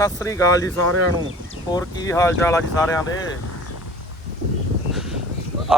ਸਤਿ ਸ੍ਰੀ ਅਕਾਲ ਜੀ ਸਾਰਿਆਂ ਨੂੰ। ਹੋਰ ਕੀ ਹਾਲ ਚਾਲ ਆ ਜੀ ਸਾਰਿਆਂ ਦੇ?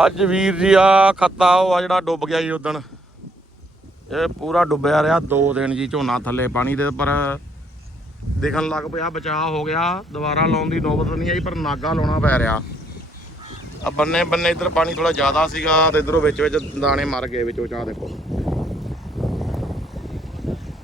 ਅੱਜ ਵੀਰ ਜੀ ਆ ਖੱਤਾ, ਉਹ ਆ ਜਿਹੜਾ ਡੁੱਬ ਗਿਆ ਜੀ ਉਦਣ। ਇਹ ਪੂਰਾ ਡੁੱਬਿਆ ਰਿਹਾ 2 ਦਿਨ ਜੀ ਝੋਨਾ ਥੱਲੇ ਪਾਣੀ ਦੇ ਪਰ ਦੇਖਣ ਲੱਗ ਪਿਆ, ਬਚਾਅ ਹੋ ਗਿਆ। ਦੁਬਾਰਾ ਲਾਉਣ ਦੀ ਨੌਬਤ ਨਹੀਂ ਆਈ, ਪਰ ਨਾਗਾ ਲਾਉਣਾ ਪੈ ਰਿਹਾ। ਆ ਬੰਨੇ ਬੰਨੇ ਇੱਧਰ ਪਾਣੀ ਥੋੜਾ ਜ਼ਿਆਦਾ ਸੀਗਾ, ਤੇ ਇਧਰੋਂ ਵਿੱਚ ਵਿੱਚ ਦਾਣੇ ਮਰ ਗਏ ਵਿੱਚੋਂ, ਚਾਹ ਦੇਖੋ।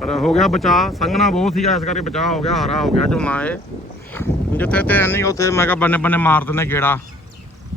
ਪਰ ਹੋ ਗਿਆ ਬਚਾਅ, ਸੰਘਣਾ ਬਹੁਤ ਸੀਗਾ, ਇਸ ਕਰਕੇ ਬਚਾਅ ਹੋ ਗਿਆ, ਹਰਾ ਹੋ ਗਿਆ, ਝੋਨਾ ਇਹ। ਜਿੱਥੇ ਤੇ ਨਹੀਂ ਉੱਥੇ ਮੈਂ ਕਿਹਾ ਬੰਨੇ ਬੰਨੇ ਮਾਰ ਦਿੰਦੇ ਗੇੜਾ।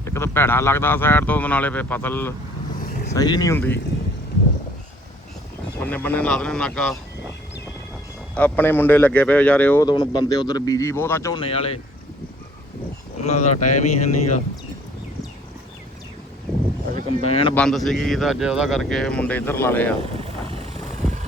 ਇੱਕ ਤਾਂ ਭੈੜਾ ਲੱਗਦਾ ਸਾਈਡ ਤੋਂ ਨਾਲੇ ਫੇ ਫਸਲ ਸਹੀ ਨਹੀਂ ਹੁੰਦੀ। ਬੰਨੇ ਬੰਨੇ ਲਾ ਦਿੰਦੇ ਨਾਗਾ ਆਪਣੇ ਮੁੰਡੇ ਲੱਗੇ ਪਏ ਵਿਚਾਰੇ, ਉਹ ਤਾਂ ਹੁਣ ਬੰਦੇ ਉਧਰ ਬੀਜੀ ਬਹੁਤ ਆ, ਝੋਨੇ ਵਾਲੇ। ਉਹਨਾਂ ਦਾ ਟਾਈਮ ਹੀ ਹੈ ਨਹੀਂਗਾ ਅੱਜ ਕੰਬਾਈਨ ਬੰਦ ਸੀਗੀ, ਤਾਂ ਅੱਜ ਉਹਦਾ ਕਰਕੇ ਮੁੰਡੇ ਇੱਧਰ ਲਾ ਲਏ ਆ।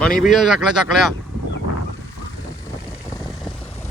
ਬਣੀ ਵੀ ਆ, ਚੱਕ ਲਿਆ ਚੱਕ ਲਿਆ।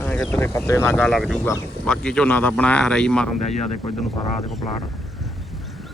ਐ ਕਿਤੇ ਖੱਤੇ ਨਾਗਾ ਲੱਗ ਜੂਗਾ। ਬਾਕੀ ਝੋਨਾ ਤਾਂ ਆਪਣਾ ਹਰਾ ਮਾਰਨ ਦਿਆ ਜੀ ਆ ਦੇਖੋ ਇਧਰ ਨੂੰ ਸਾਰਾ ਆ ਦੇਖੋ ਪਲਾਟ।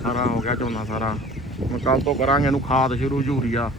ਸਾਰਾ ਹੋ ਗਿਆ ਝੋਨਾ ਸਾਰਾ। ਹੁਣ ਕੱਲ ਤੋਂ ਕਰਾਂਗੇ ਇਹਨੂੰ ਖਾਦ ਸ਼ੁਰੂ, ਯੂਰੀਆ।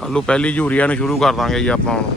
ਕੱਲ ਨੂੰ ਪਹਿਲੀ ਯੂਰੀਆ ਨੂੰ ਸ਼ੁਰੂ ਕਰ ਦਾਂਗੇ ਜੀ ਆਪਾਂ ਹੁਣ।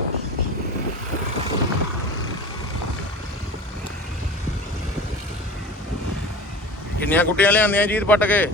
ਕਿੰਨੀਆਂ ਗੁੱਟੀਆਂ ਲਿਆਂਦੀਆਂ ਜੀਤ ਪੱਟ ਕੇ?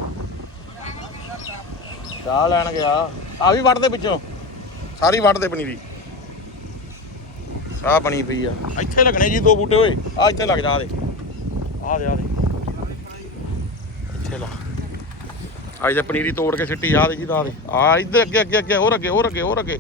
ਚਾਹ ਲੈਣ ਗਿਆ। ਆ ਵੀ ਵੱਢਦੇ ਪਿੱਛੋਂ। ਸਾਰੀ ਵੱਢਦੇ ਪਨੀਰੀ। ਚਾਹ ਬਣੀ ਪਈ ਆ। ਇੱਥੇ ਲੱਗਣੇ ਜੀ ਦੋ ਬੂਟੇ ਓਏ। ਆ ਇੱਥੇ ਲੱਗ ਜਾ ਆ ਦੇ। ਆ ਦੇ ਆ ਦੇ। ਇੱਥੇ ਲਾ। ਅੱਜ ਤੇ ਪਨੀਰੀ ਤੋੜ ਕੇ ਸਿੱਟੀ ਆ ਦੇ ਜੀ ਦਾ ਦੇ। ਆ ਇੱਧਰ ਅੱਗੇ ਅੱਗੇ ਅੱਗੇ ਹੋਰ ਅੱਗੇ ਹੋਰ ਅੱਗੇ ਹੋਰ ਅੱਗੇ।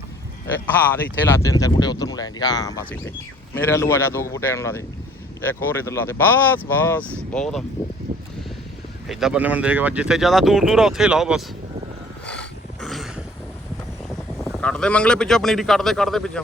ਹਾਂ ਦੇ ਇੱਥੇ ਲਾ ਤਿੰਨ ਚਾਰ ਬੂਟੇ ਉਧਰ ਨੂੰ ਲੈਣ ਜੀ। ਹਾਂ ਬਸ ਇੱਥੇ। ਮੇਰੇ ਵੱਲੋਂ ਆ ਜਾ ਦੋ ਬੂਟੇ ਐਨ ਲਾ ਦੇ ਇੱਕ ਹੋਰ ਇੱਧਰ ਲਾ ਦੇ ਬਸ ਬਸ ਬਹੁਤ ਆ। ਇਦਾਂ ਬੰਨੇ ਬੰਨੇ ਦੇ ਬਸ ਜਿੱਥੇ ਜ਼ਿਆਦਾ ਦੂਰ ਦੂਰ ਆ ਉੱਥੇ ਲਾਓ ਬਸ। ਕੱਟਦੇ ਮੰਗਲੇ ਪਿੱਛੋਂ ਪਨੀਰੀ, ਕੱਟਦੇ ਕੱਟਦੇ ਪਿੱਛੋਂ।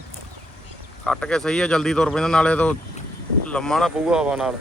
ਕੱਟ ਕੇ ਸਹੀ ਹੈ ਜਲਦੀ ਤੁਰ ਪੈਂਦਾ, ਨਾਲੇ ਤੋਂ ਲੰਮਾ ਨਾ ਪਊਗਾ ਹਵਾ ਨਾਲ।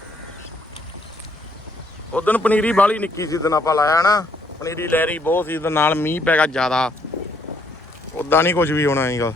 ਉਦੋਂ ਪਨੀਰੀ ਬਾਲੀ ਨਿੱਕੀ ਸੀ, ਦਿਨ ਆਪਾਂ ਲਾਇਆ ਨਾ। ਪਨੀਰੀ ਲਹਿਰੀ ਬਹੁਤ ਸੀ, ਤੇ ਨਾਲ ਮੀਂਹ ਪੈ ਜ਼ਿਆਦਾ। ਉਦਾਂ ਨਹੀਂ ਕੁਝ ਵੀ ਹੋਣਾ ਹੈਗਾ।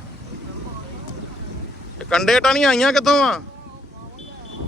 ਇਹ ਕੰਡੇ ਟਾਣੀਆਂ ਆਈਆਂ ਕਿੱਥੋਂ ਆ?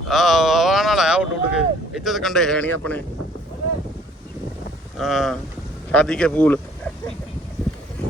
ਆ ਨਾਲ ਆਇਆ ਉਹ ਡੁੱਡ ਕੇ। ਇੱਥੇ ਤਾਂ ਕੰਡੇ ਹੈ ਨਹੀਂ ਆਪਣੇ। ਹਾਂ, ਸ਼ਾਦੀ ਕੇ ਫੂਲ।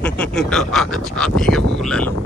ਛਾਤੀ ਕੇ ਫੂਲ ਲੈ ਲਓ।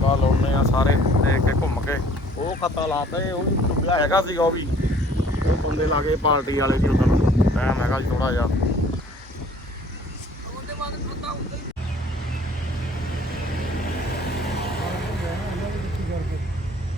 ਬਾ ਲਾਉਨੇ ਆ ਸਾਰੇ ਦੇਖ ਕੇ ਘੁੰਮ ਕੇ। ਉਹ ਖੱਤਾ ਲਾਤਾ ਉਹ ਡੁੱਬਿਆ ਹੈਗਾ ਸੀਗਾ ਉਹ ਵੀ। ਉਹ ਬੰਦੇ ਲਾ ਕੇ ਪਾਰਟੀ ਵਾਲੇ ਸੀ ਉਦੋਂ ਟਾਈਮ ਹੈਗਾ ਜੀ ਥੋੜਾ ਜਿਹਾ।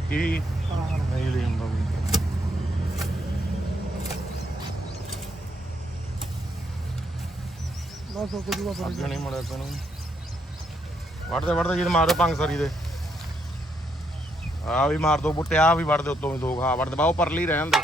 ਕੀ? ਨਹੀਂ ਲਈ ਹੁੰਦਾ ਬਸ ਉਹ ਕੁਝ ਵਾ ਅੱਗੇ ਨਹੀਂ ਮੜਿਆ ਤੈਨੂੰ ਵੜਦੇ ਵੜਦੇ ਜੀ ਮਾਰੋ ਪੰਗ ਸਰੀ ਦੇ। ਆ ਵੀ ਮਾਰ ਦੋ ਬੁੱਟੇ, ਆ ਵੀ ਵੜਦੇ ਉੱਤੋਂ ਵੀ ਦੋ ਹਾਂ ਵੜਦੇ ਬਾ ਪਰਲੀ ਰਹਿਣ ਦੇ।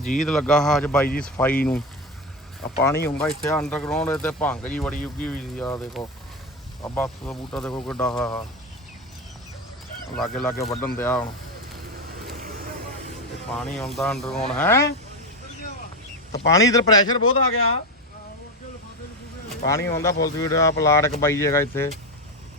ਜੀਤ ਲੱਗਾ ਹਾਂ ਅੱਜ ਬਾਈ ਜੀ ਸਫ਼ਾਈ ਨੂੰ। ਆ ਪਾਣੀ ਹੁੰਦਾ ਇੱਥੇ ਅੰਡਰਗਰਾਉਂਡ ਤੇ ਭੰਗ ਜੀ ਬੜੀ ਉੱਗੀ ਹੋਈ ਸੀ, ਆ ਦੇਖੋ। ਆ ਬਸ ਦਾ ਬੂਟਾ ਦੇਖੋ ਕਿੱਡਾ ਹਾ ਲਾਗੇ ਲਾਗੇ ਵੱਢਣ ਦਿਆ ਹੁਣ। ਪਾਣੀ ਆਉਂਦਾ ਅੰਡਰਗਰਾਉਂਡ ਹੈ? ਤਾਂ ਪਾਣੀ ਇਧਰ ਪ੍ਰੈਸ਼ਰ ਬਹੁਤ ਆ ਗਿਆ। ਪਾਣੀ ਆਉਂਦਾ ਫੁੱਲ ਸਪੀਡ ਆ ਪਲਾਟ ਕਬਾਈ ਜੇਗਾ ਇੱਥੇ।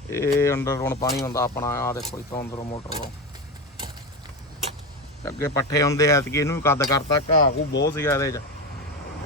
ਇਹ ਅੰਡਰਗਰਾਉਂਡ ਪਾਣੀ ਹੁੰਦਾ ਆਪਣਾ ਆ ਦੇਖੋ ਇੱਥੋਂ ਅੰਦਰੋਂ ਮੋਟਰ ਤੋਂ। ਅੱਗੇ ਪੱਠੇ ਹੁੰਦੇ ਐ ਇਹਨੂੰ ਵੀ ਕੱਦ ਕਰਤਾ ਘਾਹ ਘੂ ਬਹੁਤ ਸੀਗਾ ਇਹਦੇ ਚ।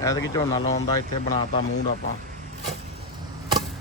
ਐਤਕੀ ਝੋਨਾ ਲਾਉਣ ਦਾ ਇੱਥੇ ਬਣਾਤਾ ਮੂੰਹ ਆਪਾਂ।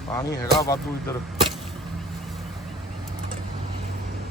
ਪਾਣੀ ਹੈਗਾ ਵਾਧੂ ਇੱਧਰ।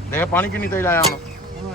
ਦੇਖ ਪਾਣੀ ਕਿੰਨੀ ਤੇਜ਼ ਆਇਆ ਹੁਣ।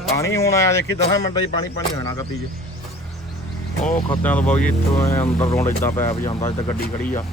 ਪਾਣੀ ਹੁਣ ਆਇਆ, ਦੇਖੀ 10 ਮਿੰਟਾਂ 'ਚ ਪਾਣੀ ਪਾਣੀ ਹੋਣਾ ਗੱਤੀ 'ਚ। ਉਹ ਖੱਤਿਆਂ ਤੋਂ ਬਾਈ ਇੱਥੋਂ ਐਂ ਅੰਦਰ ਰੋਡ ਇਦਾਂ ਪੈਪ ਜਾਂਦਾ ਜਿੱਦਾਂ ਗੱਡੀ ਖੜੀ ਆ।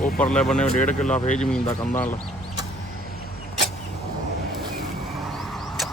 ਉਹ ਪਰਲੇ ਬੰਨੇ ਡੇਢ ਕਿੱਲਾ ਫੇ ਜ਼ਮੀਨ ਦਾ ਕੰਧਾਂ ਨਾਲ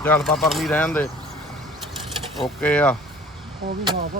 ਚੱਲ ਪਾ ਪਰਲੀ ਰਹਿਣ ਦੇ। ਓਕੇ ਆ। ਉਹ ਵੀ ਸਾਫ਼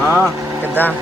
ਹਾਂ। ਕਿੱਦਾਂ?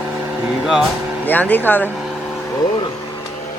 ਠੀਕ ਆ। ਲਿਆਂਦੀ ਖਾਦ ਹੋਰ?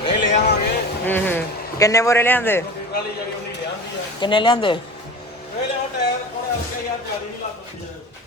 ਇਹ ਲੈ ਆਵਾਂਗੇ ਹੂੰ ਹੂੰ। ਕਿੰਨੇ ਬੋਰੇ ਲਿਆਂਦੇ? ਵਾਲੀ ਆ। ਕਿੰਨੇ ਲਿਆਂਦੇ?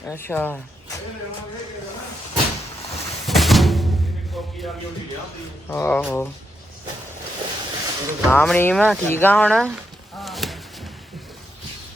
ਅੱਛਾ। ਆਹੋ। ਹਾਂ ਮਨੀਮ ਠੀਕ ਆ ਹੁਣ?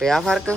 ਪਿਆ ਫ਼ਰਕ?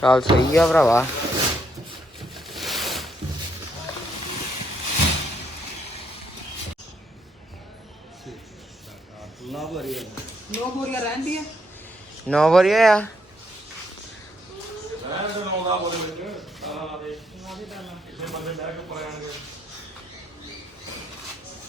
ਕਾਲ ਸਹੀ ਆ ਭਰਾਵਾ ਨੋ ਬੋਰੀਆ ਰਹਿੰਦੀ ਹੈ ਨੌ ਵਾਰੀ ਹੋਇਆ ਰਹਿਣ ਦੇ ਲਾਉਂਦਾ ਬੋਲੇ ਵਿੱਚ ਤਾਰਾਂ ਦੇ ਕਿਸੇ ਬੰਦੇ ਬਹਿ ਕੇ ਉੱਪਰ ਆਣਗੇ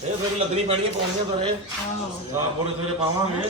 ਇਹ ਫਿਰ ਲੱਦਣੀ ਪੈਣੀ ਹੈ ਪਾਉਣੀਆਂ ਸਵੇਰੇ ਹਾਂ ਬੋਲੇ ਸਵੇਰੇ ਪਾਵਾਂਗੇ।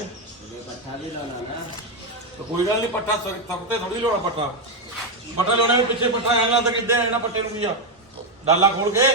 ਤੇ ਕੋਈ ਗੱਲ ਨਹੀਂ ਪੱਠਾ ਤਖਤੇ ਥੋੜੀ ਲਾਉਣਾ ਪੱਠਾ। ਪੱਠਾ ਲਾਉਣਾ ਵੀ ਪਿੱਛੇ ਪੱਠਾ ਆਣਾ ਤਾਂ ਕਿੱਦਾਂ ਪੱਟੇ ਨੂੰ ਕੀ ਆ? ਡਾਲਾ ਖੋਲ ਕੇ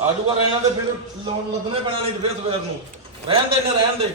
ਆਜੂਗਾ ਰਹਿਣਾ ਤੇ ਫਿਰ ਲਾਉਣ ਲੱਦਣੇ ਪੈਣਾ ਨਹੀਂ ਤੇ ਫਿਰ ਸਵੇਰ ਨੂੰ। ਰਹਿਣ ਦੇ ਨੇ ਰਹਿਣ ਦੇ।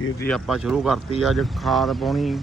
ਇਹ ਜੀ ਆਪਾਂ ਸ਼ੁਰੂ ਕਰਤੀ ਅੱਜ ਖਾਦ ਪਾਉਣੀ।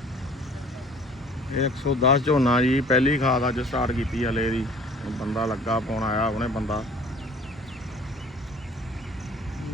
110 ਝੋਨਾ ਜੀ, ਪਹਿਲੀ ਖਾਦ ਅੱਜ ਸਟਾਰਟ ਕੀਤੀ ਹਲੇ ਦੀ। ਬੰਦਾ ਲੱਗਾ ਪਾਉਣ ਆਇਆ ਉਹਨੇ ਬੰਦਾ।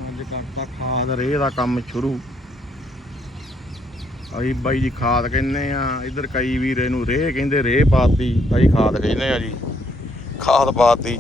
ਅੱਜ ਕਰਤਾ ਖਾਦ, ਰੇਹ ਦਾ ਕੰਮ ਸ਼ੁਰੂ। ਅਸੀਂ ਬਾਈ ਜੀ ਖਾਦ ਕਹਿੰਦੇ ਆ, ਇਧਰ ਕਈ ਵੀਰ ਇਹਨੂੰ ਰੇਹ ਕਹਿੰਦੇ, ਰੇਹ ਪਾਤੀ। ਅਸੀਂ ਖਾਦ ਕਹਿੰਦੇ ਆ ਜੀ। ਖਾਦ ਪਾਤੀ।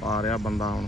ਪਾ ਰਿਹਾ ਬੰਦਾ ਹੁਣ।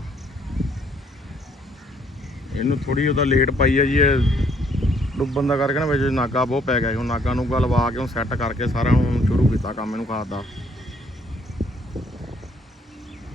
ਇਹਨੂੰ ਥੋੜੀ ਉਹਦਾ ਲੇਟ ਪਾਈ ਆ ਜੀ, ਇਹ ਡੁੱਬਣ ਦਾ ਕਰਕੇ ਨਾ ਵਿੱਚ ਨਾਗਾ ਬਹੁਤ ਪੈ ਗਿਆ ਸੀ। ਹੁਣ ਨਾਗਾ ਨੂਗਾ ਲਵਾ ਕੇ ਹੁਣ ਸੈੱਟ ਕਰਕੇ ਸਾਰਿਆਂ ਨੂੰ ਸ਼ੁਰੂ ਕੀਤਾ ਕੰਮ ਇਹਨੂੰ ਖਾਦ ਦਾ।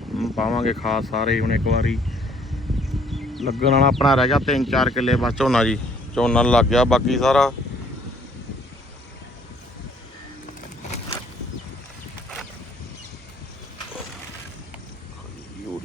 ਹੁਣ ਪਾਵਾਂਗੇ ਖਾਦ ਸਾਰੇ ਹੁਣ ਇੱਕ ਵਾਰੀ। ਲੱਗਣ ਵਾਲਾ ਆਪਣਾ ਰਹਿ ਗਿਆ 3-4 ਕਿੱਲੇ ਬਸ ਝੋਨਾ ਜੀ। ਝੋਨਾ ਲੱਗ ਗਿਆ ਬਾਕੀ ਸਾਰਾ।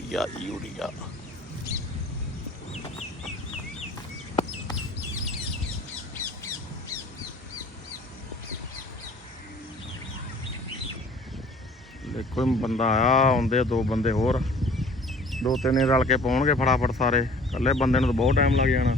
ਯੂਰੀਆ ਯੂਰੀਆ ਦੇਖੋ ਇਹ ਬੰਦਾ ਆਇਆ, ਆਉਂਦੇ ਦੋ ਬੰਦੇ ਹੋਰ। ਦੋ ਤਿੰਨ ਰਲ ਕੇ ਪਾਉਣਗੇ ਫਟਾਫਟ ਸਾਰੇ। ਇਕੱਲੇ ਬੰਦੇ ਨੂੰ ਤਾਂ ਬਹੁਤ ਟਾਈਮ ਲੱਗ ਜਾਣਾ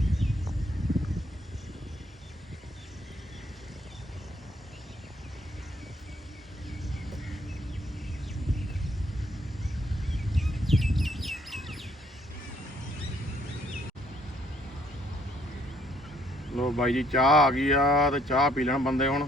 ਲੋ ਬਾਈ ਜੀ, ਚਾਹ ਆ ਗਈ ਆ ਤੇ ਚਾਹ ਪੀ ਲੈਣ ਬੰਦੇ ਹੁਣ।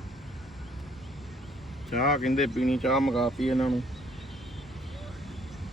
ਚਾਹ ਕਹਿੰਦੇ ਪੀਣੀ, ਚਾਹ ਮੰਗਾਤੀ ਇਹਨਾਂ ਨੂੰ।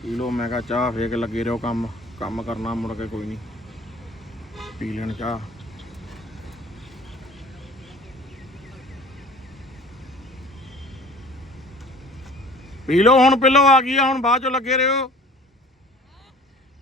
ਪੀ ਲੋ ਮੈਂ ਕਿਹਾ ਚਾਹ ਫੇਰ ਕੇ ਲੱਗੇ ਰਹੋ ਕੰਮ। ਕੰਮ ਕਰਨਾ ਮੁੜ ਕੇ ਕੋਈ ਨਹੀਂ। ਪੀ ਲੈਣ ਚਾਹ। ਪੀ ਲੋ ਹੁਣ, ਪਿੱਲੋ ਆ ਗਈ ਆ, ਹੁਣ ਬਾਅਦ ਚੋਂ ਲੱਗੇ ਰਹੋ।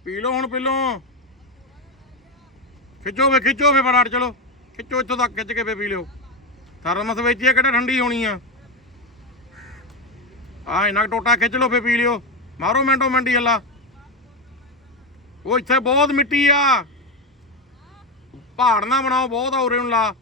ਪੀ ਲੋ ਹੁਣ, ਪਿੱਲੋ। ਖਿੱਚੋ ਵੇ ਖਿੱਚੋ ਵੇ ਬਰਾੜ ਚਲੋ। ਖਿੱਚੋ ਇੱਥੋਂ ਤੱਕ ਖਿੱਚ ਕੇ ਫੇ ਪੀ ਲਿਓ। ਥਰਮਸ ਵਿੱਚ ਹੀ ਆ, ਕਿਹੜਾ ਠੰਡੀ ਹੋਣੀ ਆ। ਆ ਇਹਨਾਂ ਟੋਟਾ ਖਿੱਚ ਲਓ ਫੇ ਪੀ ਲਿਓ। ਮਾਰੋ ਮਿੰਟੋ ਮਿੰਟੀ ਹੱਲਾ ਉਹ ਇੱਥੇ ਬਹੁਤ ਮਿੱਟੀ ਆ। ਪਹਾੜ ਨਾ ਬਣਾਓ ਬਹੁਤ ਆ ਉਰੇ ਨੂੰ ਲਾ।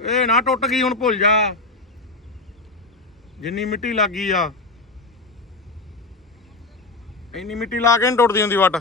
ਇਹ ਨਾ ਟੁੱਟ ਗਈ ਹੁਣ ਭੁੱਲ ਜਾ। ਜਿੰਨੀ ਮਿੱਟੀ ਲੱਗੀ ਆ। ਇੰਨੀ ਮਿੱਟੀ ਲਾ ਕੇ ਨੀ ਟੁੱਟਦੀ ਹੁੰਦੀ ਵੱਟ।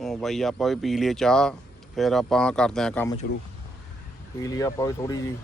ਉਹ ਬਾਈ ਆਪਾਂ ਵੀ ਪੀ ਲਈਏ ਚਾਹ, ਫਿਰ ਆਪਾਂ ਕਰਦੇ ਆਂ ਕੰਮ ਸ਼ੁਰੂ। ਪੀ ਲਈ ਆਪਾਂ ਵੀ ਥੋੜੀ ਜੀ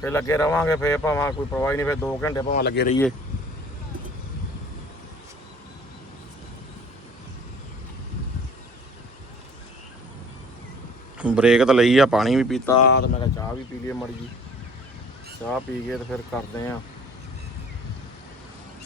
ਫੇ ਲੱਗੇ ਰਵਾਂਗੇ ਫੇ ਭਾਵੇਂ ਕੋਈ ਪਰਵਾਹ ਨਹੀਂ ਫੇ 2 ਘੰਟੇ ਭਾਵੇਂ ਲੱਗੇ ਰਹੀਏ। ਬ੍ਰੇਕ ਤਾਂ ਲਈ ਆ, ਪਾਣੀ ਵੀ ਪੀਤਾ, ਤੇ ਮੈਂ ਕਿਹਾ ਚਾਹ ਵੀ ਪੀ ਲਈਏ ਮੜੀ ਜੀ ਚਾਹ ਪੀ ਕੇ ਤੇ ਫਿਰ ਕਰਦੇ ਆ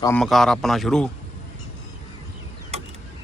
ਕੰਮਕਾਰ ਆਪਣਾ ਸ਼ੁਰੂ।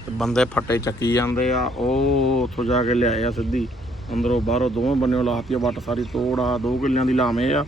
ਤੇ ਬੰਦੇ ਫੱਟੇ ਚੱਕੀ ਜਾਂਦੇ ਆ, ਉਹ ਉੱਥੋਂ ਜਾ ਕੇ ਲਿਆਏ ਆ ਸਿੱਧੀ। ਅੰਦਰੋਂ ਬਾਹਰੋਂ ਦੋਵੇਂ ਬੰਨਿਓ ਲਾਤੀ ਆ ਵੱਟ ਸਾਰੀ ਤੋੜ ਆ, ਦੋ ਕਿੱਲਿਆਂ ਦੀ ਲਾਵੇਂ ਆ।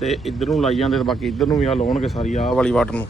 ਤੇ ਇੱਧਰ ਨੂੰ ਲਾਈ ਜਾਂਦੇ ਤੇ ਬਾਕੀ ਇੱਧਰ ਨੂੰ ਵੀ ਆ ਲਾਉਣਗੇ ਸਾਰੀ ਆਹ ਵਾਲੀ ਵੱਟ ਨੂੰ।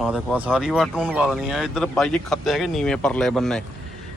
ਆਹ ਦੇਖੋ, ਆਹ ਸਾਰੀ ਵੱਟ ਨੂੰ ਲਵਾ ਦੇਣੀ ਆ। ਇੱਧਰ ਬਾਈ ਜੀ ਖੱਤੇ ਹੈਗੇ, ਨੀਵੇਂ ਪਰਲੇ ਬੰਨੇ।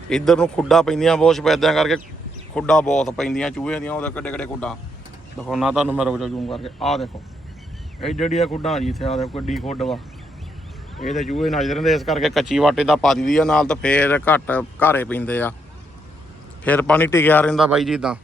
ਇੱਧਰ ਨੂੰ ਖੁੱਡਾ ਪੈਂਦੀਆਂ, ਬਹੁਤ ਸਪੈਦਾਂ ਕਰਕੇ ਖੁੱਡਾ ਬਹੁਤ ਪੈਂਦੀਆਂ, ਚੂਹੇ ਦੀਆਂ, ਉਹਦੇ ਕਿੱਡੇ ਕਿੱਡੇ ਖੁੱਡਾ। ਦੇਖੋ ਨਾ ਤੁਹਾਨੂੰ ਮੈਂ ਰੁਕ ਜਾ ਜ਼ੂਮ ਕਰਕੇ। ਆਹ ਦੇਖੋ ਇਹ ਜਿਹੜੀਆਂ ਖੁੱਡਾਂ ਜੀ ਇੱਥੇ ਆ ਦੇਖੋ, ਕਿੱਡੀ ਖੁੱਡ ਵਾ। ਇਹਦੇ ਚੂਹੇ ਨੱਚਦੇ ਰਹਿੰਦੇ ਇਸ ਕਰਕੇ ਕੱਚੀ ਵਾਟੇ ਦਾ ਪਾ ਦੀ ਆ ਨਾਲ ਤਾਂ ਫੇਰ ਘੱਟ ਘਾਰੇ ਪੈਂਦੇ ਆ। ਫਿਰ ਪਾਣੀ ਟਿਕਿਆ ਰਹਿੰਦਾ ਬਾਈ ਜੀ ਇਦਾਂ।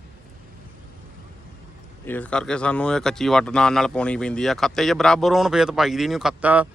ਇਸ ਕਰਕੇ ਸਾਨੂੰ ਇਹ ਕੱਚੀ ਵੱਟ ਨਾਲ ਨਾਲ ਪਾਉਣੀ ਪੈਂਦੀ ਆ। ਖੱਤੇ 'ਚ ਬਰਾਬਰ ਹੋਣ ਫੇਰ ਪਾਈ ਦੀ ਨਹੀਂ ਖੱਤਾ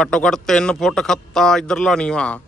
ਘੱਟੋ ਘੱਟ 3 ਫੁੱਟ ਖੱਤਾ ਇਧਰਲਾ ਨਹੀਂ ਵਾ।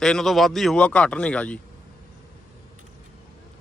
ਤਿੰਨ ਤੋਂ ਵੱਧ ਹੀ ਹੋਊਗਾ ਘੱਟ ਨਹੀਂਗਾ ਜੀ।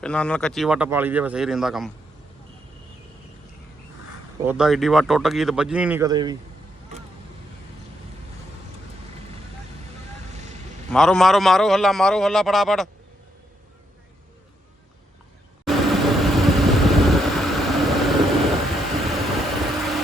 ਤੇ ਨਾਲ ਨਾਲ ਕੱਚੀ ਵੱਟ ਪਾਲੀ ਦੀ ਆ, ਰਹਿੰਦਾ ਕੰਮ। ਉਹਦਾ ਏਡੀ ਵੱਟ ਟੁੱਟ ਗਈ ਤੇ ਵੱਜਣੀ ਨਹੀਂ ਕਦੇ ਵੀ। ਮਾਰੋ ਮਾਰੋ ਮਾਰੋ ਹੱਲਾ ਮਾਰੋ ਹੱਲਾ ਫਟਾਫਟ।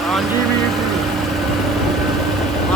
ਹਾਂਜੀ ਵੀਰ ਜੀ।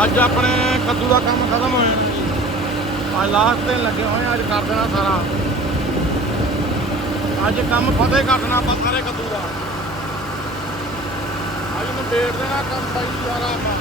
ਅੱਜ ਆਪਣੇ ਕੱਦੂ ਦਾ ਕੰਮ ਖਤਮ ਹੋਇਆ। ਜੀ ਅੱਜ ਲਾਸਟ ਤੇ ਲੱਗੇ ਹੋਏ ਅੱਜ ਕਰ ਦੇਣਾ ਸਾਰਾ। ਅੱਜ ਕੰਮ ਫਤਿਹ ਕਰਨਾ ਆਪਾਂ ਸਾਰੇ ਕੱਦੂ ਦਾ। ਅੱਜ ਨੂੰ ਡੇਟ ਦੇਣਾ ਕੰਮ ਬਾਈ ਯਾਰਾ ਆਪਾਂ।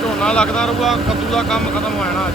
ਝੋਨਾ ਲੱਗਦਾ ਰਹੂਗਾ ਕੱਦੂ ਦਾ ਕੰਮ ਖਤਮ ਹੋ ਜਾਣਾ ਅੱਜ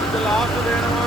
ਅੱਜ ਲਾਸਟ ਦੇਣ ਵਾ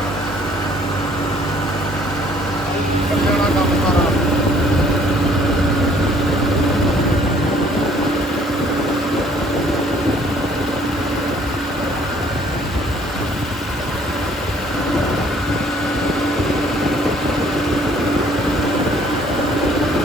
ਕੱਢਣਾ ਕੰਮ ਸਾਰਾ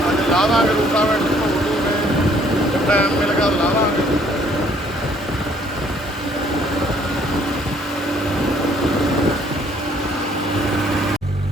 ਅੱਜ ਲਾਵਾਂਗੇ ਰੂਟਾਵੇਟਰ ਧੋੜੂਗੇ ਜੇ ਟਾਈਮ ਮਿਲ ਗਿਆ ਤਾਂ ਲਾਵਾਂਗੇ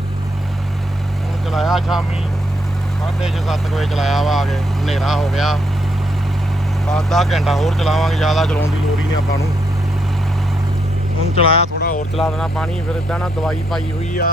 ਹੁਣ ਚਲਾਇਆ ਸ਼ਾਮੀ 6:30 ਵਜੇ ਚਲਾਇਆ ਵਾ ਆ ਕੇ ਹਨੇਰਾ ਹੋ ਗਿਆ ਅੱਧਾ ਘੰਟਾ ਹੋਰ ਚਲਾਵਾਂਗੇ, ਜ਼ਿਆਦਾ ਚਲਾਉਣ ਦੀ ਲੋੜ ਹੀ ਨਹੀਂ ਆਪਾਂ ਨੂੰ। ਹੁਣ ਚਲਾਇਆ ਥੋੜਾ ਹੋਰ ਚਲਾ ਦੇਣਾ ਪਾਣੀ, ਫਿਰ ਇਦਾਂ ਨਾ ਦਵਾਈ ਪਾਈ ਹੋਈ ਆ।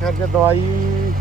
ਫਿਰ ਜੇ ਦਵਾਈ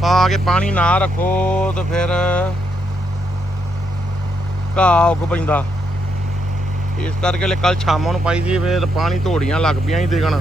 ਪਾ ਕੇ ਪਾਣੀ ਨਾ ਰੱਖੋ, ਤਾਂ ਫਿਰ ਘਾਹ ਉੱਗ ਪੈਂਦਾ। ਇਸ ਕਰਕੇ ਲੈ ਕੱਲ ਸ਼ਾਮਾਂ ਨੂੰ ਪਾਈ ਦੀ ਫਿਰ ਪਾਣੀ ਧੋੜੀਆਂ ਲੱਗ ਪਈਆਂ ਹੀ ਦੇਖਣ।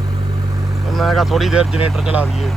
ਮੈਂ ਕਿਹਾ ਥੋੜੀ ਦੇਰ ਜਨਰੇਟਰ ਚਲਾ ਦਈਏ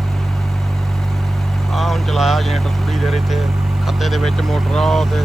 ਆ ਹੁਣ ਚਲਾਇਆ ਜਨਰੇਟਰ ਥੋੜੀ ਦੇਰ ਇੱਥੇ, ਖੱਤੇ ਦੇ ਵਿੱਚ ਮੋਟਰ ਆ, ਉਹ ਤੇ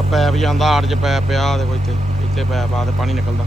ਆ ਪੈਪ ਜਾਂਦਾ, ਆੜ ਚ ਪੈਪ ਪਿਆ ਦੇਖੋ ਇੱਥੇ ਇੱਥੇ ਪੈਪ ਆ, ਤੇ ਪਾਣੀ ਨਿਕਲਦਾ।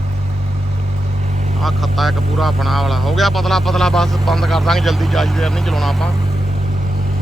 ਆ ਖੱਤਾ ਇੱਕ ਪੂਰਾ ਬਣਾ ਵਾਲਾ, ਹੋ ਗਿਆ ਪਤਲਾ ਪਤਲਾ, ਬਸ ਬੰਦ ਕਰ ਦਾਂਗੇ, ਜਲਦੀ ਚਾਰਜ ਦੇਰ ਨਹੀਂ ਚਲਾਉਣਾ ਆਪਾਂ।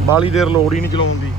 ਬਾਲੀ ਦੇਰ ਲੋੜ ਹੀ ਨਹੀਂ ਚਲਾਉਣ ਦੀ।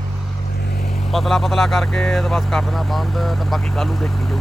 ਪਤਲਾ ਪਤਲਾ ਕਰਕੇ ਤੇ ਬਸ ਕਰ ਦੇਣਾ ਬੰਦ, ਤੇ ਬਾਕੀ ਕੱਲ੍ਹ ਨੂੰ ਦੇਖੀ ਜਾਊ।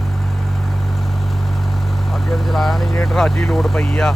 ਅੱਗੇ ਤੇ ਚਲਾਇਆ ਨਹੀਂ ਜਨਰੇਟਰ ਅੱਜ ਹੀ ਲੋਡ ਪਈ ਆ।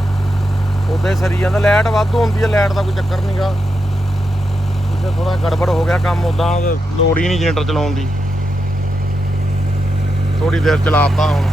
ਉਦੋਂ ਸਰੀ ਜਾਂਦਾ, ਲਾਈਟ ਵਾਧੂ ਹੁੰਦੀ ਆ, ਲਾਈਟ ਦਾ ਕੋਈ ਚੱਕਰ ਨਹੀਂਗਾ ਇੱਥੇ ਥੋੜਾ ਗੜਬੜ ਹੋ ਗਿਆ ਕੰਮ ਉਦਾਂ ਲੋੜ ਹੀ ਨਹੀਂ ਜਨਰੇਟਰ ਚਲਾਉਣ ਦੀ। ਥੋੜੀ ਦੇਰ ਚਲਾਤਾ ਹੁਣ।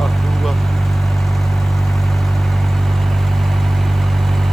ਆਖੂਗਾ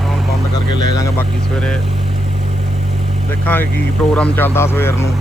ਹੁਣ ਬੰਦ ਕਰਕੇ ਲੈ ਜਾਾਂਗੇ ਬਾਕੀ ਸਵੇਰੇ ਦੇਖਾਂਗੇ ਕੀ ਪ੍ਰੋਗਰਾਮ ਚੱਲਦਾ ਸਵੇਰ ਨੂੰ।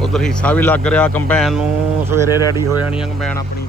ਉਧਰ ਹਿੱਸਾ ਵੀ ਲੱਗ ਰਿਹਾ, ਕੰਪੈਨ ਨੂੰ ਸਵੇਰੇ ਰੈਡੀ ਹੋ ਜਾਣੀ ਆ ਕੰਪੈਨ ਆਪਣੀ।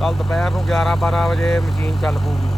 ਕੱਲ ਦੁਪਹਿਰ ਨੂੰ 11 12 ਵਜੇ ਮਸ਼ੀਨ ਚੱਲ ਪੂਗੀ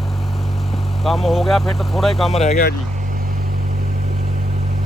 ਕੰਮ ਹੋ ਗਿਆ ਫਿੱਟ ਥੋੜਾ ਹੀ ਕੰਮ ਰਹਿ ਗਿਆ ਜੀ।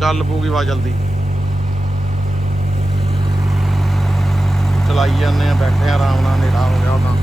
ਚੱਲ ਪੂਗੀ ਵਾ ਜਲਦੀ। ਚਲਾਈ ਜਾਂਦੇ ਆ, ਬੈਠੇ ਆ, ਆਰਾਮ ਨਾਲ ਹਨੇਰਾ ਹੋ ਗਿਆ ਉਹਨਾਂ।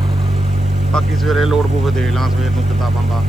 ਬਾਕੀ ਸਵੇਰੇ ਲੋਡ ਪੂਵੇ ਦੇਖ ਲਾਂ, ਸਵੇਰ ਨੂੰ ਕਿੱਦਾਂ ਬੰਦਾ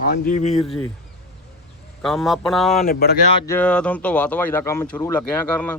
ਹਾਂਜੀ ਵੀਰ ਜੀ। ਕੰਮ ਆਪਣਾ ਨਿਬੜ ਗਿਆ ਅੱਜ, ਤੁਹਾਨੂੰ ਧੋਵਾ ਧਵਾਈ ਦਾ ਕੰਮ ਸ਼ੁਰੂ ਲੱਗਿਆ ਕਰਨ।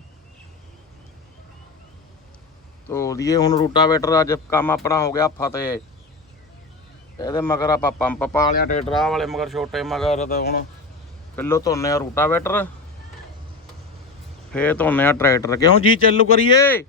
ਧੋ ਦਈਏ ਹੁਣ ਰੂਟਾਵੇਟਰ, ਅੱਜ ਕੰਮ ਆਪਣਾ ਹੋ ਗਿਆ ਫਤਿਹ ਇਹਦੇ ਮਗਰ ਆਪਾਂ ਪੰਪ ਪਾ ਲਿਆ ਟੇਟਰਾ ਵਾਲੇ ਮਗਰ, ਛੋਟੇ ਮਗਰ ਤੇ ਹੁਣ ਪਹਿਲੋ ਧੋਨੇ ਆ ਰੂਟਾਵੇਟਰ। ਫੇਰ ਧੋਨੇ ਆ ਟਰੈਕਟਰ। ਕਿਉਂ ਜੀ ਚੱਲੂ ਕਰੀਏ?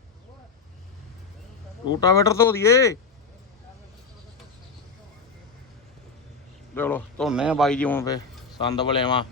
ਰੂਟਾਵੇਟਰ ਧੋ ਦਈਏ। ਚਲੋ ਧੋਨੇ ਆ ਬਾਈ ਜੀ ਹੁਣ ਫੇ ਸੰਦ ਵਲੇਵਾ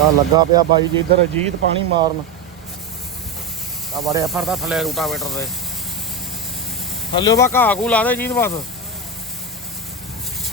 ਆ। ਲੱਗਾ ਪਿਆ ਬਾਈ ਜੀ ਇੱਧਰ, ਅਜੀਤ ਪਾਣੀ ਮਾਰਨ। ਆ ਬੜੇ ਫਰਦਾ ਥੱਲੇ ਰੂਟਾਵੇਟਰ ਦੇ ਥੱਲੇ ਬਾ ਘਾਹ ਘੂ ਲਾ ਦੇ ਜੀਤ ਬਸ।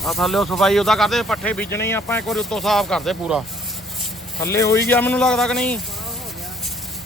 ਆ ਥੱਲੇ ਸਫ਼ਾਈ ਉਹਦਾ ਕਰਦੇ, ਪੱਠੇ ਬੀਜਣੇ ਆਪਾਂ, ਇੱਕ ਵਾਰੀ ਉੱਤੋਂ ਸਾਫ਼ ਕਰਦੇ ਪੂਰਾ। ਥੱਲੇ ਹੋਈ ਗਿਆ ਮੈਨੂੰ ਲੱਗਦਾ ਕਿ ਨਹੀਂ?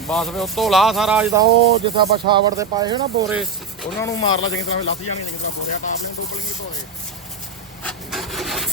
ਬਸ ਵੇ ਉੱਤੋਂ ਲਾ ਸਾਰਾ ਅੱਜ ਦਾ ਉਹ, ਜਿੱਥੇ ਆਪਾਂ ਛਾਵੜ ਤੇ ਪਾਏ ਹੋਏ ਨਾ ਬੋਰੇ, ਉਹਨਾਂ ਨੂੰ ਮਾਰ ਲਾ ਚੰਗੀ ਤਰ੍ਹਾਂ ਲੱਥ ਜਾਣਗੇ ਚੰਗੀ ਤਰ੍ਹਾਂ ਬੋਰਿਆ ਟਾਪ ਲੈਣ ਡੁੱਬ ਲੈਣਗੇ ਧੋਰੇ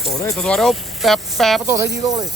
ਧੋਰੇ ਦੁਆਰੇ ਉਹ ਪੈਪ ਪੈਪ ਧੋਦੇ ਜੀ ਦੋਲੇ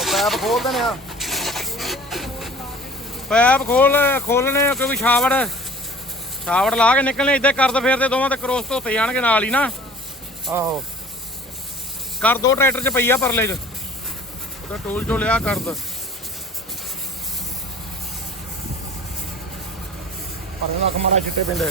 ਉਹ ਪੈਪ ਖੋਲ ਦੇਣੇ ਆ। ਪੈਪ ਖੋਲ ਖੋਲਣੇ ਕਿਉਂਕਿ ਛਾਵੜ ਛਾਵੜ ਲਾ ਕੇ ਨਿਕਲਣੇ ਇੱਦਾਂ ਕਰਦੇ ਫਿਰਦੇ ਦੋਵਾਂ ਤੇ ਕ੍ਰੋਸ ਧੋਤੇ ਜਾਣਗੇ ਨਾਲ ਹੀ ਨਾ। ਆਹੋ। ਕਰ ਦੋ ਟਰੈਕਟਰ ਚ ਪਈ ਆ ਪਰਲੇ ਚ। ਉਹਦਾ ਟੂਲ ਚੋ ਲਿਆ ਕਰ ਦੋ ਪਰ ਇਹਨਾਂ ਖਮਾਰਾ ਚਿੱਟੇ ਪੈਂਦੇ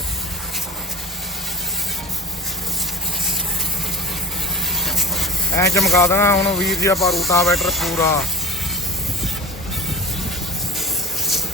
ਐ ਚਮਕਾ ਦੇਣਾ ਹੁਣ ਵੀਰ ਜੀ ਆਪਾਂ ਰੂਟਾਵੇਟਰ ਪੂਰਾ।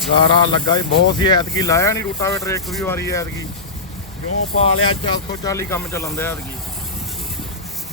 ਗਾਰਾ ਲੱਗਾ ਹੀ ਬਹੁਤ ਸੀ, ਐਤਕੀ ਲਾਇਆ ਨਹੀਂ ਰੂਟਾਵੇਟਰ ਇੱਕ ਵੀ ਵਾਰੀ ਐਤਕੀ। ਕਿਉਂ ਪਾ ਲਿਆ 440 ਕੰਮ ਚੱਲਣ ਦਿਆ ਐਤਕੀ।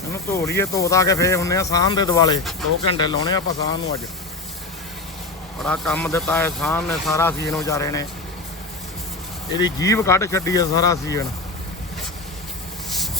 ਇਹਨੂੰ ਧੋ ਲਈਏ ਧੋ ਤਾ ਕੇ ਫੇਰ ਹੁੰਨੇ ਆ ਸਾਹਨ ਦੇ ਦਿਵਾਲੇ। 2 ਘੰਟੇ ਲਾਉਣੇ ਆ ਆਪਾਂ ਸਾਹਨ ਨੂੰ ਅੱਜ। ਬੜਾ ਕੰਮ ਦਿੱਤਾ ਹੈ ਸਾਹਨ ਨੇ, ਸਾਰਾ ਸੀਨ ਵਿਚਾਰੇ ਨੇ। ਇਹਦੀ ਜੀਭ ਕੱਢ ਛੱਡੀ ਹੈ ਸਾਰਾ ਸੀਨ।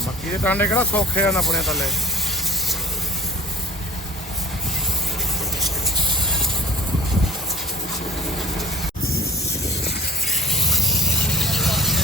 ਬਾਕੀ ਦੇ ਟਾਂਡੇ ਕਿਹੜਾ ਸੌਖੇ ਹਨ ਆਪਣੇ ਥੱਲੇ।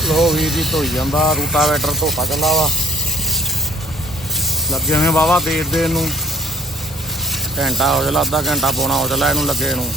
ਲੋ ਵੀਰ ਜੀ ਧੋਈ ਜਾਂਦਾ, ਰੂਟਾਵੇਟਰ ਧੋਤਾ ਚੱਲਾ ਵਾ। ਲੱਗੇ ਹੋਏ ਵਾਵਾ ਦੇਰ ਦੇ ਨੂੰ ਘੰਟਾ ਹੋ ਚੱਲਾ, ਅੱਧਾ ਘੰਟਾ ਪੌਣਾ ਹੋ ਚੱਲਾ ਇਹਨੂੰ ਲੱਗੇ ਨੂੰ।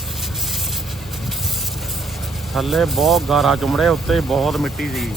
ਥੱਲੇ ਬਹੁਤ ਗਾਰਾ ਚੁੰਮੜੇ, ਉੱਤੇ ਬਹੁਤ ਮਿੱਟੀ ਸੀ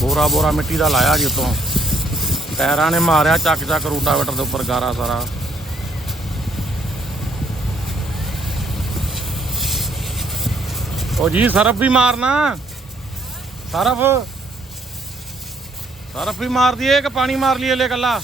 ਬੋਰਾ ਬੋਰਾ ਮਿੱਟੀ ਦਾ ਲਾਇਆ ਜੀ ਉਤੋਂ। ਟਾਇਰਾਂ ਨੇ ਮਾਰਿਆ ਚੱਕ ਚੱਕ ਰੂਟਾਵੇਟਰ ਦੇ ਉੱਪਰ ਗਾਰਾ ਸਾਰਾ। ਉਹ ਜੀ, ਸਰਫ ਵੀ ਮਾਰਨਾ। ਸਰਫ। ਸਰਫ ਵੀ ਮਾਰ ਦਈਏ ਕਿ ਪਾਣੀ ਮਾਰ ਲਈਏ ਲੈ ਕੱਲਾ?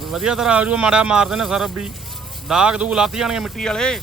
ਵਧੀਆ ਤਰ੍ਹਾਂ ਹੋ ਜੂ ਮਾੜਾ ਮਾਰਦੇ ਨੇ ਸਰਫ ਵੀ। ਦਾਗ ਦੂਗ ਲੱਥ ਜਾਣਗੇ ਮਿੱਟੀ ਵਾਲੇ।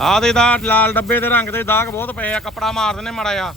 ਆਹ ਦੇ ਦਾ ਲਾਲ ਡੱਬੇ ਦੇ ਰੰਗ ਦੇ ਦਾਗ ਬਹੁਤ ਪਏ ਆ, ਕੱਪੜਾ ਮਾਰਦੇ ਨੇ ਮਾੜਾ ਆ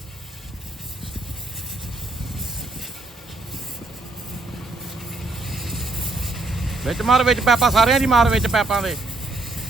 ਵਿੱਚ ਮਾਰ, ਵਿੱਚ ਪੈਪਾ ਸਾਰਿਆਂ ਦੀ ਮਾਰ ਵਿੱਚ ਪੈਪਾਂ ਦੇ।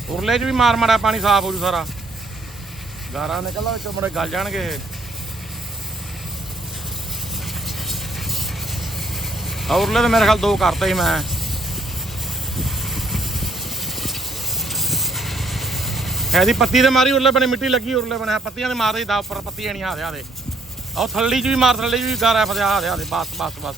ਉਰਲੇ 'ਚ ਵੀ ਮਾਰ ਮਾੜਾ ਪਾਣੀ ਸਾਫ਼ ਹੋ ਜੂ ਸਾਰਾ। ਗਾਰਾ ਨਿਕਲਦਾ ਵਿੱਚੋਂ ਬੜੇ ਗਲ ਜਾਣਗੇ ਇਹ। ਆਹ ਉਰਲੇ ਤਾਂ ਮੇਰੇ ਖਿਆਲ ਦੋ ਕਰਤੇ ਸੀ ਮੈਂ। ਇਹਦੀ ਪੱਤੀ ਤੇ ਮਾਰੀ, ਉਰਲੇ ਬਣੇ ਮਿੱਟੀ ਲੱਗੀ, ਉਰਲੇ ਬਣੇ। ਪੱਤੀਆਂ ਤੇ ਮਾਰਦੇ ਦਾ ਉੱਪਰ, ਪੱਤੀਆਂ ਨਹੀਂ ਹਾਰਿਆ ਦੇ। ਆਹ ਥੱਲੀ 'ਚ ਵੀ ਮਾਰ, ਥੱਲੇ 'ਚ ਵੀ ਗਾਰਾ ਫਸਿਆ ਹਾਰਿਆ ਦੇ। ਬਸ ਬਸ ਬਸ।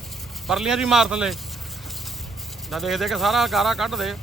ਪਰਲੀਆਂ 'ਚ ਵੀ ਮਾਰ ਥੱਲੇ। ਨਾ ਦੇਖ ਦੇ ਸਾਰਾ ਗਾਰਾ ਕੱਢ ਦੇ।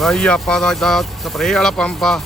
ਭਾਈ ਆਪਾਂ ਦਾ ਇਦਾਂ ਸਪਰੇਅ ਵਾਲਾ ਪੰਪ ਆ।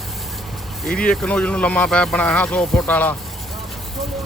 ਇਹਦੀ ਇੱਕ ਨੋਜ਼ਲ ਨੂੰ ਲੰਮਾ ਪੈਪ ਬਣਾਇਆ 100 ਫੁੱਟ ਵਾਲਾ।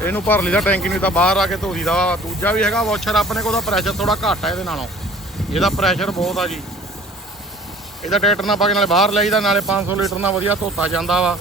ਇਹਨੂੰ ਭਰ ਲਈਦਾ ਟੈਂਕੀ ਨੂੰ, ਤਾਂ ਬਾਹਰ ਆ ਕੇ ਧੋ ਦਾ ਦੂਜਾ ਵੀ ਹੈਗਾ, ਵਾਸ਼ਰ ਆਪਣੇ ਕੋਲ ਦਾ ਪ੍ਰੈਸ਼ਰ ਥੋੜਾ ਘੱਟ ਆ ਇਹਦੇ ਨਾਲੋਂ। ਇਹਦਾ ਪ੍ਰੈਸ਼ਰ ਬਹੁਤ ਆ ਜੀ। ਇਹਦਾ ਟਰੈਕਟਰ ਨਾਲ ਪਾ ਕੇ ਨਾਲੇ ਬਾਹਰ ਲਈਦਾ, ਨਾਲੇ 500 ਲੀਟਰ ਨਾਲ ਵਧੀਆ ਧੋਤਾ ਜਾਂਦਾ ਵਾ।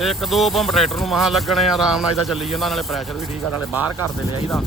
ਇੱਕ ਦੋ ਪੰਪ ਟਰੈਕਟਰ ਨੂੰ ਮਹਾ ਲੱਗਣੇ ਆ, ਆਰਾਮ ਨਾਲ ਇਹਦਾ ਚੱਲੀ ਜਾਂਦਾ, ਨਾਲੇ ਪ੍ਰੈਸ਼ਰ ਵੀ ਠੀਕ ਆ, ਨਾਲੇ ਬਾਹਰ ਘਰ ਦੇ ਲਿਆਈਦਾ।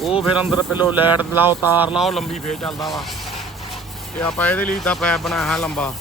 ਉਹ ਫਿਰ ਅੰਦਰ ਪਹਿਲੋ ਲਾਈਟ ਲਾਓ, ਤਾਰ ਲਾਓ, ਲੰਬੀ ਫੇਰ ਚੱਲਦਾ ਵਾ। ਤੇ ਆਪਾਂ ਇਹਦੇ ਲਈ ਤਾਂ ਪੈਪ ਬਣਾਇਆ ਲੰਬਾ।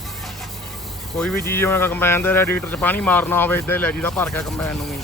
ਕੋਈ ਵੀ ਚੀਜ਼ ਉਹਨਾਂ ਕੰਬਾਈਨ ਦੇ ਰੈਡੀਟਰ 'ਚ ਪਾਣੀ ਮਾਰਨਾ ਹੋਵੇ ਇਦਾਂ ਹੀ ਲੈ ਜੀਦਾ ਭਰ ਕੇ ਕੰਬਾਈਨ ਨੂੰ ਵੀ।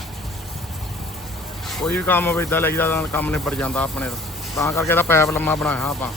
ਕੋਈ ਵੀ ਕੰਮ ਹੋਵੇ ਇਦਾਂ ਲੈ ਜੀਦਾ ਤਾਂ ਕੰਮ ਨਿਬੜ ਜਾਂਦਾ ਆਪਣੇ ਤਾਂ। ਕਰਕੇ ਇਹਦਾ ਪੈਪ ਲੰਮਾ ਬਣਾਇਆ ਆਪਾਂ।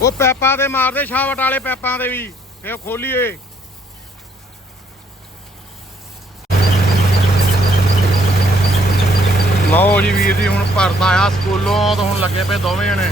ਉਹ ਪੈਪਾਂ ਦੇ ਮਾਰਦੇ, ਛਾਵਟ ਵਾਲੇ ਪੈਪਾਂ ਦੇ ਵੀ, ਫੇਰ ਉਹ ਖੋਲੀਏ। ਲਓ ਜੀ ਵੀਰ ਜੀ, ਹੁਣ ਭਰਦਾ ਆ ਸਕੂਲੋਂ, ਤਾਂ ਹੁਣ ਲੱਗੇ ਪਏ ਦੋਵੇਂ ਜਣੇ।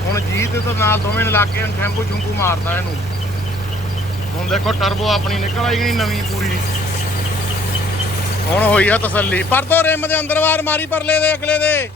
ਹੁਣ ਜੀਤ ਤੇ ਨਾਲ ਦੋਵੇਂ ਨੇ ਲੱਗ ਕੇ ਟੈਂਪੂ ਚੁੰਪੂ ਮਾਰਦਾ ਇਹਨੂੰ। ਹੁਣ ਦੇਖੋ ਟਰਬੋ ਆਪਣੀ ਨਿਕਲ ਆਈ ਗਈ ਨਵੀਂ ਪੂਰੀ। ਹੁਣ ਹੋਈ ਆ ਤਸੱਲੀ। ਪਰ ਦੋ ਰਿਮ ਦੇ ਅੰਦਰ ਵਾਰ ਮਾਰੀ ਪਰਲੇ ਦੇ, ਅਗਲੇ ਦੇ।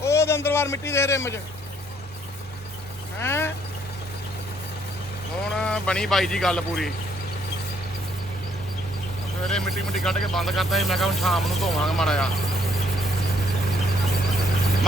ਉਹ ਦੇ ਅੰਦਰ ਵਾਰ ਮਿੱਟੀ ਦੇ ਰਿਮ 'ਚ। ਹੈ? ਹੁਣ ਬਣੀ ਬਾਈ ਜੀ ਗੱਲ ਪੂਰੀ। ਸਵੇਰੇ ਮਿੱਟੀ ਮਿੱਟੀ ਕੱਢ ਕੇ ਬੰਦ ਕਰਤਾ ਸੀ ਮੈਂ ਕਿਹਾ ਹੁਣ ਸ਼ਾਮ ਨੂੰ ਧੋਵਾਂਗੇ ਮਾੜਾ ਜਿਹਾ।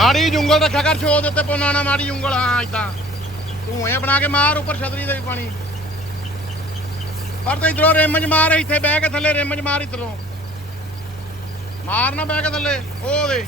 ਮਾੜੀ ਜੁੰਗਲ ਰੱਖਿਆ ਕਰ ਛੋ ਦੇ ਉੱਤੇ ਪੋਨਾ ਨਾ ਮਾੜੀ ਜੁੰਗਲ, ਹਾਂ ਇਦਾਂ ਧੂਏ ਬਣਾ ਕੇ ਮਾਰ ਉੱਪਰ ਛਤਰੀ ਦੇ ਵੀ ਪਾਣੀ। ਪਰ ਤੇ ਇਧਰੋਂ ਰਿਮ ਮਾਰ, ਇੱਥੇ ਬਹਿ ਕੇ ਥੱਲੇ ਰਿਮ ਮਾਰ ਇਧਰੋਂ। ਮਾਰ ਨਾ ਬਹਿ ਕੇ ਥੱਲੇ, ਉਹ ਦੇ।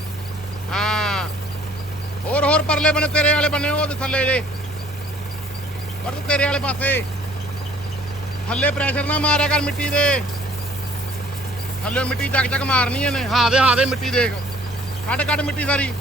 ਹਾਂ। ਹੋਰ ਹੋਰ ਪਰਲੇ ਬੰਨੇ ਤੇਰੇ ਵਾਲੇ ਬੰਨੇ, ਉਹ ਦੇ ਥੱਲੇ ਜੇ। ਪਰ ਤੂੰ ਤੇਰੇ ਵਾਲੇ ਪਾਸੇ। ਥੱਲੇ ਪ੍ਰੈਸ਼ਰ ਨਾ ਮਾਰਿਆ ਕਰ ਮਿੱਟੀ ਦੇ। ਥੱਲੇ ਮਿੱਟੀ ਚੱਕ ਚੱਕ ਮਾਰਨੀ ਇਹਨੇ। ਹਾਂ ਦੇ ਹਾਂ ਦੇ, ਮਿੱਟੀ ਦੇਖ। ਕੱਢ ਕੱਢ ਮਿੱਟੀ ਸਾਰੀ।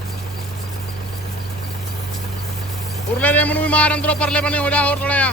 ਉਰਲੇ ਦੇ ਨੂੰ ਵੀ ਮਾਰ, ਅੰਦਰੋਂ ਪਰਲੇ ਬੰਨੇ ਹੋ ਜਾ ਹੋਰ ਥੋੜਾ ਜਿਹਾ।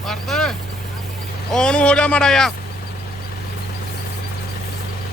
ਵਰਤ। ਉਹ ਨੂੰ ਹੋ ਜਾ ਮਾੜਾ ਜਿਹਾ।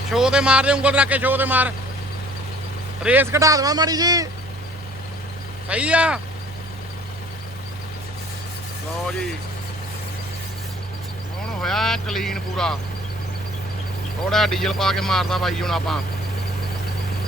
ਸ਼ੋ ਤੇ ਮਾਰ ਦੇ, ਉਂਗਲ ਰੱਖ ਕੇ ਸ਼ੋ ਤੇ ਮਾਰ। ਰੇਸ ਘਟਾ ਦਵਾਂ ਮਾੜੀ ਜੀ। ਸਹੀ ਆ। ਲਓ ਜੀ। ਹੁਣ ਹੋਇਆ ਕਲੀਨ ਪੂਰਾ। ਥੋੜਾ ਡੀਜ਼ਲ ਪਾ ਕੇ ਮਾਰਦਾ ਬਾਈ ਹੁਣ ਆਪਾਂ।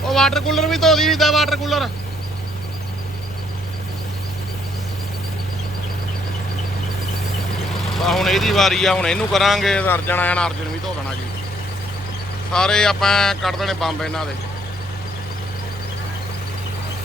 ਉਹ ਵਾਟਰ ਕੂਲਰ ਵੀ ਧੋ ਦੀ ਦਾ ਵਾਟਰ ਕੂਲਰ ਤਾਂ ਹੁਣ ਇਹਦੀ ਵਾਰੀ ਆ, ਹੁਣ ਇਹਨੂੰ ਕਰਾਂਗੇ ਅਰਜਨ ਆਇਆ ਨਾ, ਅਰਜਨ ਵੀ ਧੋ ਦੇਣਾ ਜੀ। ਸਾਰੇ ਆਪਾਂ ਕੱਢ ਦੇਣੇ ਬੰਬ ਇਹਨਾਂ ਦੇ।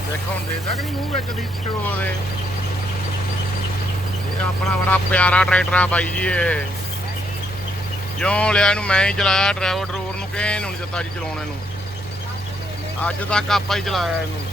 ਦੇਖੋ, ਹੁਣ ਦੇ ਕਿ ਨਹੀਂ ਮੂੰਹ ਵਿੱਚ ਦੀ ਉਹਦੇ ਇਹ ਆਪਣਾ ਬੜਾ ਪਿਆਰਾ ਟਰੈਕਟਰ ਆ ਬਾਈ ਜੀ ਇਹ। ਜਿਉਂ ਲਿਆ ਇਹਨੂੰ, ਮੈਂ ਹੀ ਚਲਾਇਆ ਡਰਾਈਵਰ ਡਰੂਵਰ ਨੂੰ ਕਿਸੇ ਨੂੰ ਨਹੀਂ ਦਿੱਤਾ ਜੀ ਚਲਾਉਣ ਨੂੰ। ਅੱਜ ਤੱਕ ਆਪਾਂ ਹੀ ਚਲਾਇਆ ਇਹਨੂੰ।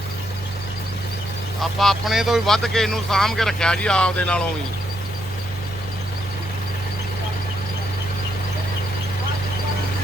ਆਪਾਂ ਆਪਣੇ ਤੋਂ ਵੀ ਵੱਧ ਕੇ ਇਹਨੂੰ ਸਾਂਭ ਕੇ ਰੱਖਿਆ ਜੀ, ਆਪਦੇ ਨਾਲੋਂ ਵੀ।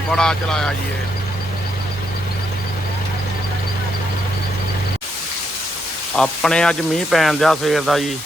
ਬੜਾ ਚਲਾਇਆ ਜੀ ਇਹ। ਆਪਣੇ ਅੱਜ ਮੀਂਹ ਪੈਣ ਦਿਆ ਸਵੇਰ ਦਾ ਜੀ।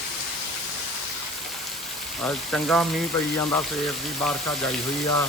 ਅੱਜ ਚੰਗਾ ਮੀਂਹ ਪਈ ਜਾਂਦਾ ਸਵੇਰ ਦੀ, ਬਾਰਿਸ਼ਾਂ ਜਾਈ ਹੋਈ ਆ।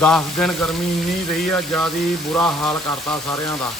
10 ਦਿਨ ਗਰਮੀ ਇੰਨੀ ਰਹੀ ਆ, ਜਿਆਦੀ ਬੁਰਾ ਹਾਲ ਕਰਤਾ ਸਾਰਿਆਂ ਦਾ।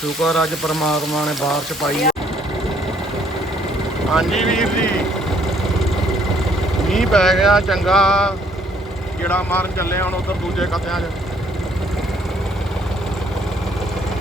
ਸ਼ੁਕਰ ਅੱਜ ਪ੍ਰਮਾਤਮਾ ਨੇ ਬਾਰਿਸ਼ ਪਾਈ ਹਾਂਜੀ ਵੀਰ ਜੀ। ਮੀਂਹ ਪੈ ਗਿਆ, ਚੰਗਾ। ਜਿਹੜਾ ਮਾਰਨ ਚੱਲੇ ਹੁਣ ਉਧਰ ਦੂਜੇ ਖੱਤਿਆਂ 'ਚ।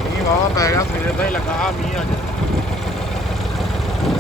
ਮੀਂਹ ਵਾਵਾ ਪੈ ਗਿਆ, ਸਵੇਰੇ ਦਾ ਹੀ ਲੱਗਾ ਮੀਂਹ ਅੱਜ।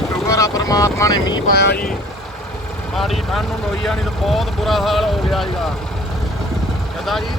ਸ਼ੁਕਰ ਆ ਪ੍ਰਮਾਤਮਾ ਨੇ ਮੀਂਹ ਪਾਇਆ ਜੀ। ਮਾੜੀ ਠੰਡ ਨੂੰ ਲੋਈ ਆ ਨਹੀਂ ਤਾਂ ਬਹੁਤ ਬੁਰਾ ਹਾਲ ਹੋ ਗਿਆ ਸੀਗਾ। ਕਿੱਦਾਂ ਜੀ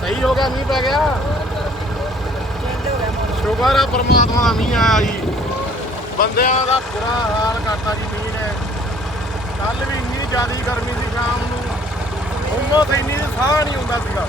ਸਹੀ ਹੋ ਗਿਆ, ਮੀਂਹ ਪੈ ਗਿਆ? ਸ਼ੁਕਰ ਆ ਪ੍ਰਮਾਤਮਾ ਦਾ ਮੀਂਹ ਆਇਆ ਜੀ। ਬੰਦਿਆਂ ਦਾ ਬੁਰਾ ਹਾਲ ਕਰਤਾ ਜੀ ਮੀਂਹ ਨੇ। ਕੱਲ ਵੀ ਇੰਨੀ ਜ਼ਿਆਦਾ ਗਰਮੀ ਸੀ ਸ਼ਾਮ ਨੂੰ। ਉਮਸ ਇੰਨੀ ਸਾਹ ਨਹੀਂ ਹੁੰਦਾ ਸੀਗਾ।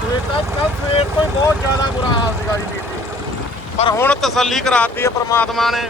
ਸਵੇਰ ਤੱਕ ਕੱਲ ਸਵੇਰ ਤੋਂ ਹੀ ਬਹੁਤ ਜ਼ਿਆਦਾ ਬੁਰਾ ਹਾਲ ਸੀਗਾ ਜੀ ਵੀਰ ਜੀ ਪਰ ਹੁਣ ਤਸੱਲੀ ਕਰਾਤੀ ਹੈ ਪ੍ਰਮਾਤਮਾ ਨੇ।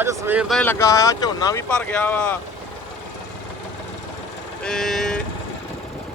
ਅੱਜ ਸਵੇਰ ਦਾ ਹੀ ਲੱਗਾ ਹੋਇਆ, ਝੋਨਾ ਵੀ ਭਰ ਗਿਆ ਵਾ। ਤੇ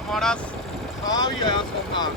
ਮਾੜਾ ਸਾਹ ਵੀ ਆਇਆ ਸੋਨਾ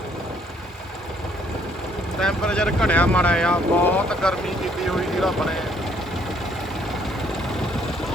ਟੈਂਪਰੇਚਰ ਘਟਿਆ ਮਾੜਾ ਆ ਬਹੁਤ ਗਰਮੀ ਕੀਤੀ ਹੋਈ ਸੀ ਰੱਬ ਨੇ।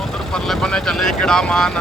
ਉਧਰ ਪਰਲੇ ਬੰਨੇ ਚੱਲੇ ਕਿਹੜਾ ਮਾਨ।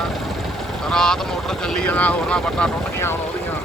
ਰਾਤ ਮੋਟਰ ਚੱਲੀ ਜਾਂਦਾ ਹੋਰਨਾਂ ਵੱਟਾਂ ਟੁੱਟ ਗਈਆਂ ਹੁਣ ਉਹਦੀਆਂ।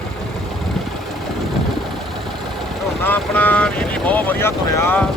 ਝੋਨਾ ਆਪਣਾ ਵੀਰ ਜੀ ਬਹੁਤ ਵਧੀਆ ਤੁਰਿਆ।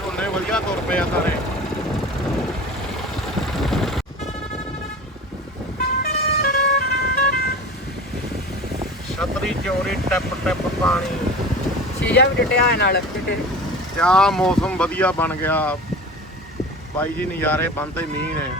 ਝੋਨੇ ਵਧੀਆ ਤੁਰ ਪਏ ਆ ਸਾਰੇ। ਛਤਰੀ ਚੋਰੀ ਟੱਪ ਟੱਪ ਪਾਣੀ। ਸ਼ੀਸ਼ਾ ਵੀ ਹੋਇਆ ਨਾਲ ਟੁੱਟੇ ਕਿਆ ਮੌਸਮ ਵਧੀਆ ਬਣ ਗਿਆ। ਬਾਈ ਜੀ, ਨਜ਼ਾਰੇ ਬੰਦੇ ਮੀਂਹ ਨੇ।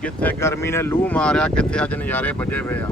ਕਿੱਥੇ ਗਰਮੀ ਨੇ ਲੂ ਮਾਰਿਆ, ਕਿੱਥੇ ਅੱਜ ਨਜ਼ਾਰੇ ਵੱਜੇ ਪਏ ਆ।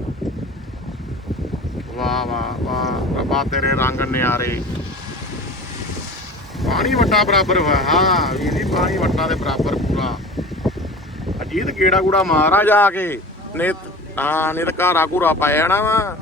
ਵਾਹ ਵਾਹ ਵਾਹ, ਰੱਬਾ ਤੇਰੇ ਰੰਗ ਨਿਆਰੇ। ਪਾਣੀ ਵੱਟਾ ਬਰਾਬਰ ਹੋਇਆ ਹਾਂ, ਵੀਰ ਜੀ, ਪਾਣੀ ਵੱਟਾ ਦੇ ਬਰਾਬਰ ਪੂਰਾ। ਅਜੀਤ ਗੇੜਾ ਗੂੜਾ ਮਾਰਾ ਜਾ ਕੇ। ਨਿਤ, ਹਾਂ, ਨਿਤ ਘਾਰਾ ਘੂਰਾ ਪਾਇਆ ਜਾਣਾ ਵਾ।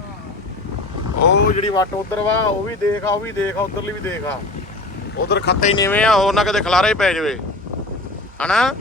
ਉਹ ਜਿਹੜੀ ਵੱਟ ਉਧਰ ਵਾ, ਉਹ ਵੀ ਦੇਖ ਆ, ਉਹ ਵੀ ਦੇਖ ਆ, ਉਧਰਲੀ ਵੀ ਦੇਖ ਆ। ਉਧਰ ਖੱਤੇ ਹੀ ਨੀਵੇਂ ਆ, ਹੋਰ ਨਾ ਕਦੇ ਖਲਾਰਾ ਹੀ ਪੈ ਜਾਵੇ। ਹਨਾ?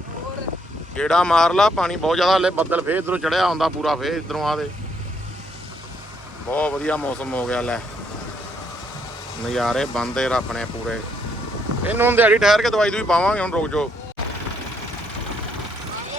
ਗੇੜਾ ਮਾਰ ਲਾ ਪਾਣੀ ਬਹੁਤ ਜ਼ਿਆਦਾ ਹਲੇ ਬੱਦਲ ਫੇਰ ਇਧਰੋਂ ਚੜਿਆ ਹੁੰਦਾ ਪੂਰਾ ਫੇਰ ਇਧਰੋਂ ਆ ਦੇ। ਬਹੁਤ ਵਧੀਆ ਮੌਸਮ ਹੋ ਗਿਆ ਲੈ। ਨਜ਼ਾਰੇ ਬੰਦੇ ਰੱਬ ਨੇ ਪੂਰੇ। ਇਹਨੂੰ ਹੁਣ ਦਿਹਾੜੀ ਠਹਿਰ ਕੇ ਦਵਾਈ ਦੂਈ ਪਾਵਾਂਗੇ ਹੁਣ ਰੁਕ ਜਾਓ।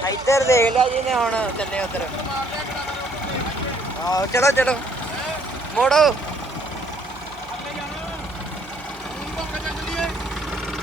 ਇੱਧਰ ਦੇਖ ਲਿਆ ਜੀ ਨੇ ਹੁਣ ਚੱਲੇ ਉਧਰ। ਆਹ ਚਲੋ ਚਲੋ ਮੋੜੋ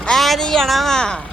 ਐ ਨਹੀਂ ਜਾਣਾ ਵਾ।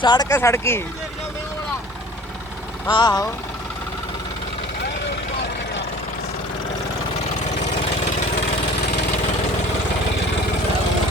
ਸੜਕ ਸੜਕੀ ਆਹੋ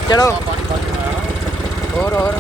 ਚਲੋ ਹੋਰ ਹੋਰ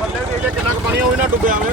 ਬੱਲੇ ਦੇ ਜੇ ਕਿੰਨਾ ਕੁ ਪਾਣੀ ਆ, ਉਹ ਵੀ ਨਾ ਡੁੱਬਿਆ ਵੇ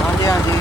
ਹਾਂਜੀ ਹਾਂਜੀ